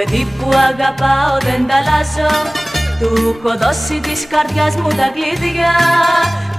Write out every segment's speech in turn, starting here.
παιδί που αγαπάω δεν τα αλλάζω. Του έχω δώσει της καρδιάς μου τα κλειδιά.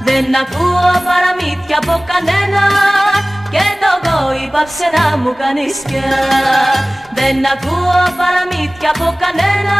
Δεν ακούω παραμύθια από κανένα. Και το εγώ είπα να μου κάνεις πια. Δεν ακούω παραμύθια από κανένα.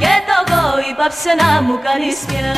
Και το εγώ είπα να μου κάνεις πια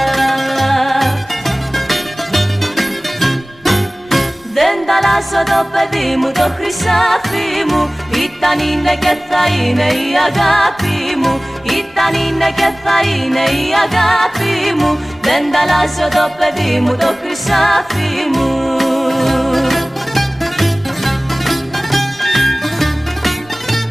Δεν τα αλλάζω το παιδί μου, το χρυσάφι μου. Ήταν είναι και θα είναι η αγάπη μου. Ήταν είναι και θα είναι η αγάπη μου. Δεν τα αλλάζω το παιδί μου, το χρυσάφι μου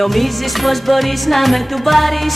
νομίζεις πως μπορείς να με του πάρεις.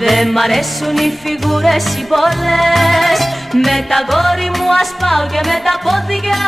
Δεν μ' αρέσουν οι φιγούρες οι πολλές Με τα γόρι μου ας πάω και με τα πόδια.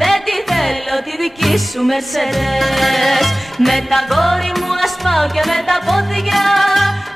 Δεν τη θέλω τη δική σου Μερσερές. Με τα γόρι μου ας πάω και με τα πόδια.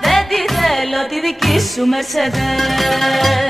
Δεν τη θέλω τη δική σου Μερσερές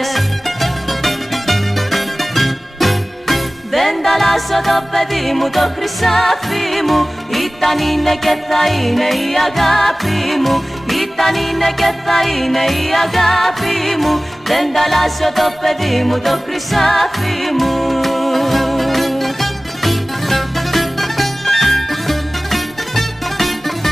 Δεν τα αλλάζω το παιδί μου, το χρυσάφι μου. Ήταν είναι και θα είναι η αγάπη μου. Ήταν είναι και θα είναι η αγάπη μου. Δεν τα αλλάζω το παιδί μου, το χρυσάφι μου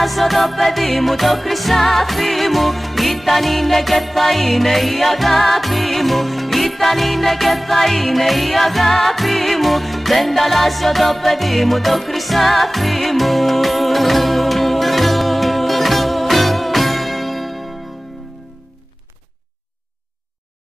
Δεν τα αλλάζω το παιδί μου, το χρυσάφι μου. Ήταν είναι και θα είναι η αγάπη μου. Ήταν είναι και θα είναι η αγάπη μου. Δεν τα αλλάζω το παιδί μου, το χρυσάφι μου